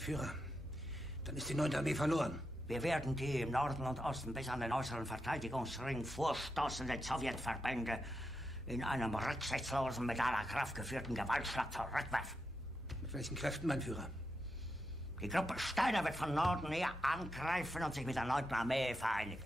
Führer, dann ist die 9. Armee verloren. Wir werden die im Norden und Osten bis an den äußeren Verteidigungsring vorstoßenden Sowjetverbände in einem rücksichtslosen, mit aller Kraft geführten Gewaltschlag zurückwerfen. Mit welchen Kräften, mein Führer? Die Gruppe Steiner wird von Norden her angreifen und sich mit der 9. Armee vereinigen.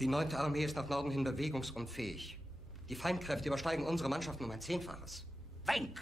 Die 9. Armee ist nach Norden hin bewegungsunfähig. Die Feindkräfte übersteigen unsere Mannschaften um ein Zehnfaches. Wenk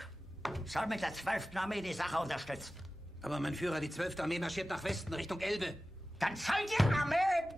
soll mit der 12. Armee die Sache unterstützen. Aber mein Führer, die 12. Armee marschiert nach Westen, Richtung Elbe. Dann soll die Armee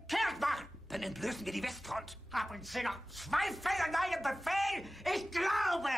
kehrt machen. Dann entblößen wir die Westfront. Haben Sie noch Zweifel an meinem Befehl? Ich glaube,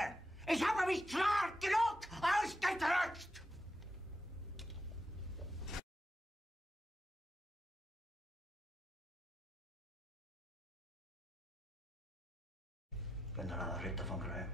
ich habe mich klar genug ausgedrückt. General Ritter von Greim,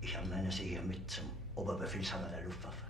ich ernenne Sie hiermit zum Oberbefehlshaber der Luftwaffe.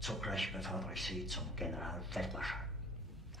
Zugleich befördere ich Sie zum Generalfeldmarschall.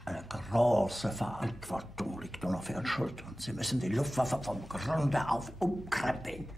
Eine große Verantwortung liegt nun auf Ihren Schultern. Sie müssen die Luftwaffe vom Grunde auf umkrempeln.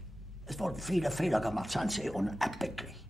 Es wurden viele Fehler gemacht, seien Sie unerbittlich.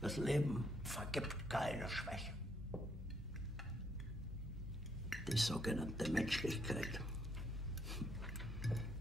Das Leben vergibt keine Schwäche. Die sogenannte Menschlichkeit.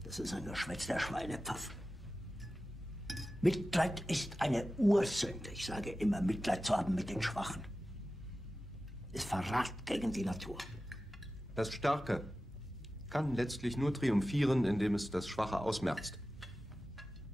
Das ist ein Geschwätz der Schweinepfaffen. Mitleid ist eine Ursünde. Ich sage immer, Mitleid zu haben mit den Schwachen. Ist Verrat gegen die Natur. Das Starke kann letztlich nur triumphieren, indem es das Schwache ausmerzt.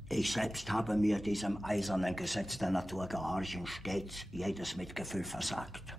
Ich selbst habe mir diesem eisernen Gesetz der Natur gehorchen stets jedes Mitgefühl versagt.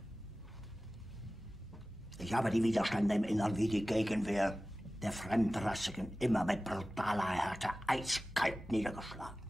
Ich habe die Widerstände im Innern wie die Gegenwehr der Fremdrassigen immer mit brutaler Härte eiskalt niedergeschlagen.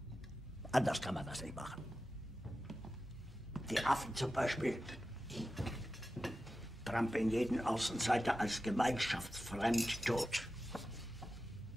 Anders kann man das nicht machen. Die Affen zum Beispiel trampeln jeden Außenseiter als gemeinschaftsfremd tot.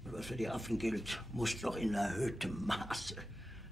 Was für die Affen gilt, muss doch in erhöhtem Maße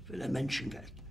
für den Menschen gelten.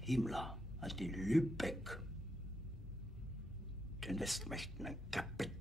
Himmler hat in Lübeck den Westmächten ein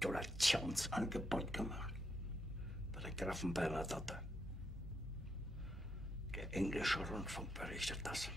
Kapitulationsangebot gemacht. Bei der Grafen Bernadotte. Der englische Rundfunk berichtet das.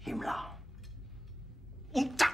Himmler. Und da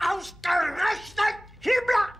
ausgerechnet Himmler!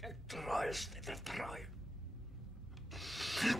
Der treueste der Treu.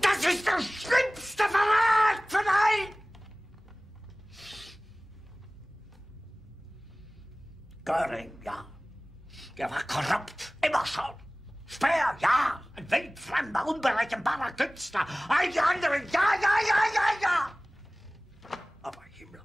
Das ist der schlimmste Verrat von allen! Göring, ja. Der war korrupt, immer schon. Speer, ja. Ein wildfremder, unberechenbarer Künstler. All die anderen, ja, ja, ja, ja, ja. Aber Himmler,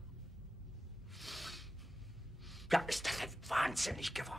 da ist er denn wahnsinnig geworden.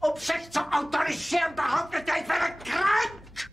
Um sich zu autorisieren, behauptet er, ich wäre krank.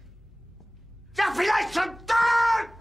Ja, vielleicht schon tot.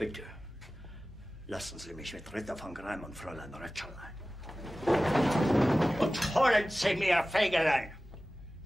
Bitte, lassen Sie mich mit Ritter von Greim und Fräulein Retscherlein. Und holen Sie mir Fegelein.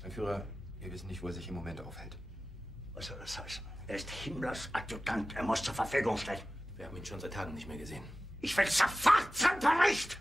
Mein Führer, wir wissen nicht, wo er sich im Moment aufhält. Was soll das heißen? Er ist Himmlers Adjutant. Er muss zur Verfügung stehen. Wir haben ihn schon seit Tagen nicht mehr gesehen. Ich will sofort zum Bericht.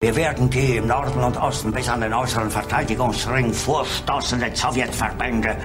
Wir werden die im Norden und Osten bis an den äußeren Verteidigungsring vorstoßenden Sowjetverbände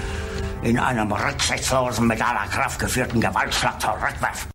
in einem rücksichtslosen, mit aller Kraft geführten Gewaltschlag zurückwerfen.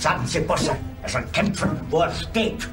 Sagen Sie Busse, er soll kämpfen, wo er steht.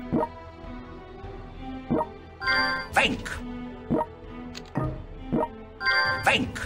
Wenk! Wenk!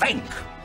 Wenk!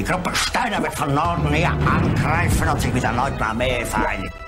Die Gruppe Steiner wird von Norden her angreifen und sich mit der 9. Armee vereinigen.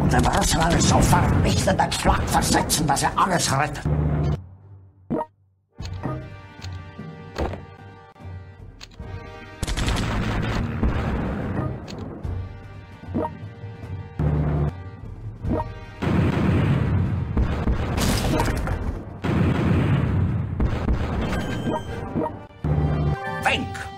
Und wenn wir Russland so vernichtenden Schlag versetzen, dass er alles rettet.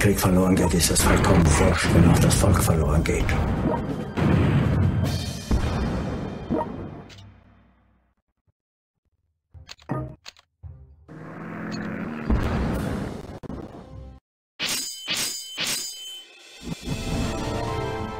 Krieg verloren geht, ist es vollkommen wurscht, wenn auch das Volk verloren geht.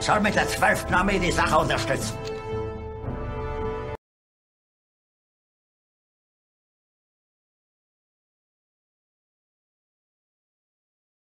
Soll mit der 12. Armee die Sache unterstützen.